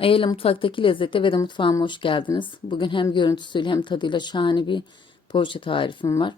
Ayela Mutfak'taki lezzete ve de mutfağıma hoş geldiniz. Bugün hem görüntüsüyle hem tadıyla şahane bir poğaça tarifim var.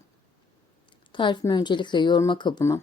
Tarifimi öncelikle yoğurma kabıma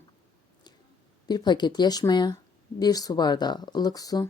bir paket yaş maya, bir su bardağı ılık su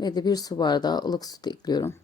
ve de bir su bardağı ılık süt ekliyorum.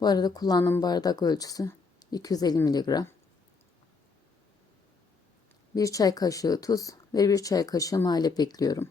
Bu arada kullandığım bardak ölçüsü 250 mg. Bir çay kaşığı tuz ve bir çay kaşığı malep ekliyorum.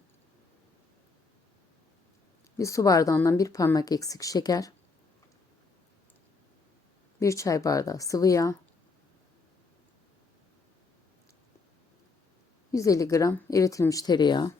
Bir su bardağından bir parmak eksik şeker. Bir çay bardağı sıvı yağ. 150 gram eritilmiş tereyağı.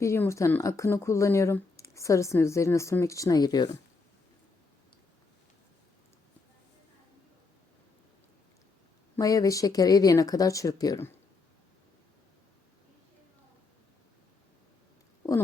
Bir yumurtanın akını kullanıyorum. Sarısını üzerine sürmek için ayırıyorum. Maya ve şeker eriyene kadar çırpıyorum.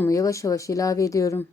Unumu yavaş yavaş ilave ediyorum.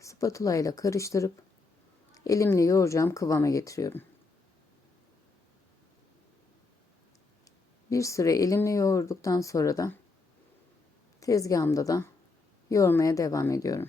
Spatula ile karıştırıp elimle yoğuracağım kıvama getiriyorum. Bir süre elimle yoğurduktan sonra da tezgahımda da yoğurmaya devam ediyorum.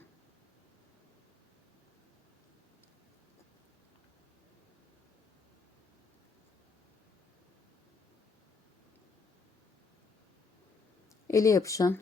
Ele yapışan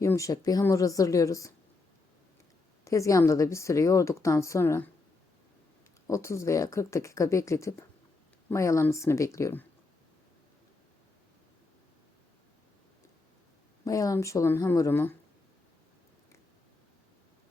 yumuşak bir hamur hazırlıyoruz. Tezgahımda da bir süre yoğurduktan sonra 30 veya 40 dakika bekletip mayalanmasını bekliyorum. Mayalanmış olan hamurumu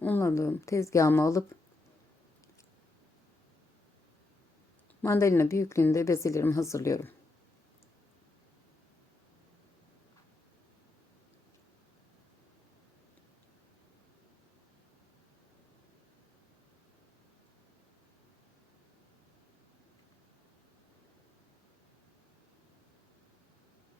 unladığım tezgahıma alıp mandalina büyüklüğünde bezelerimi hazırlıyorum.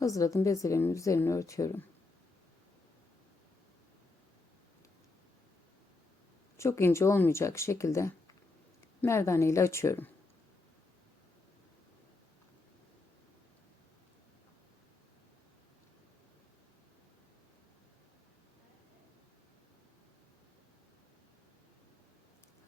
Hazırladım bezelerimin üzerine örtüyorum. Çok ince olmayacak şekilde merdane ile açıyorum.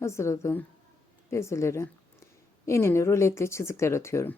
Hazırladığım bezeleri enini ruletle çizikler atıyorum.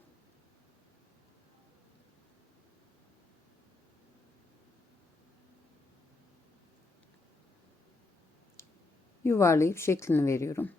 Yuvarlayıp şeklini veriyorum.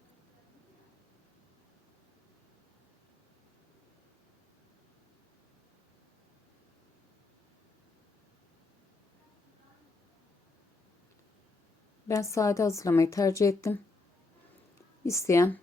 Ben sade hazırlamayı tercih ettim. İsteyen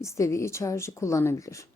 istediği iç harcı kullanabilir.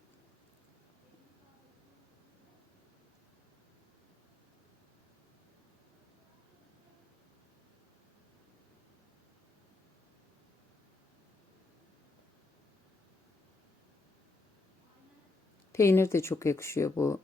Peynir de çok yakışıyor bu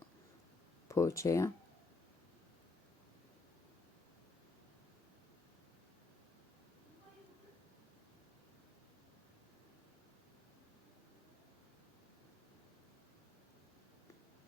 poğaçaya.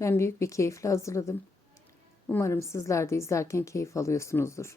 Ben büyük bir keyifle hazırladım. Umarım sizler de izlerken keyif alıyorsunuzdur.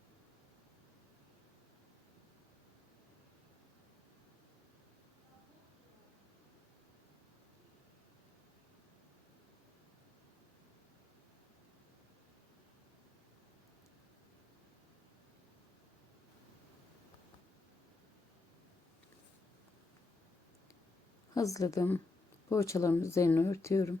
Hazırladığım poğaçalarımın üzerine örtüyorum.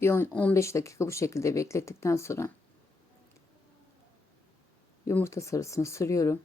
Bir on- 15 dakika bu şekilde beklettikten sonra yumurta sarısını sürüyorum.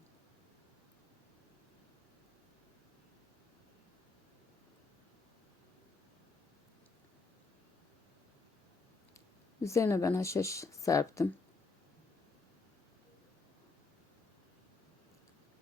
Üzerine ben haşhaş serptim.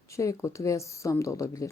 Çörek otu veya susam da olabilir.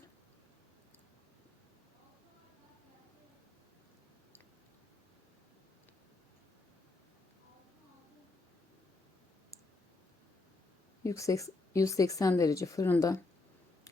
180 derece fırında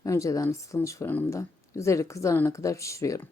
önceden ısıtılmış fırınımda üzeri kızarana kadar pişiriyorum.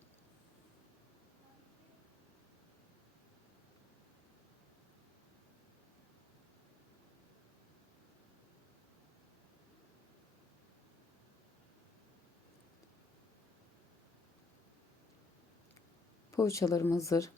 Poğaçalarım hazır.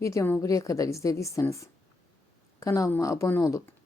Videomu buraya kadar izlediyseniz kanalıma abone olup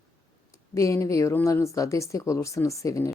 beğeni ve yorumlarınızla destek olursanız sevinirim.